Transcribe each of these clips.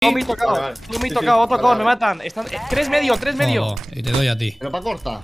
Todo mi tocado, Vale, vale. todo mi Sí, tocado, otro vale, me matan. Están, eh, tres medio, tres medio. Y te doy a ti. Pero para corta.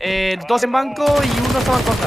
Eh, dos en banco y uno estaba en corta.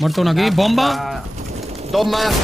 Muerto uno aquí. Ah, bomba. Ah. Dos más.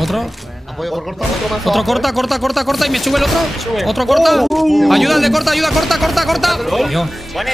Otro. Apoyo por. Otro corta, corta, corta, corta. Y me sube el otro. Sube. Otro corta. Uh, uh, uh. Ayuda de corta, ayuda, corta, corta, corta. Dios. Buena.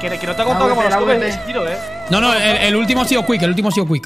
Que, no te ha contado ah, como los tiro, eh. No, no, el, el último ha sido quick. El último ha sido quick.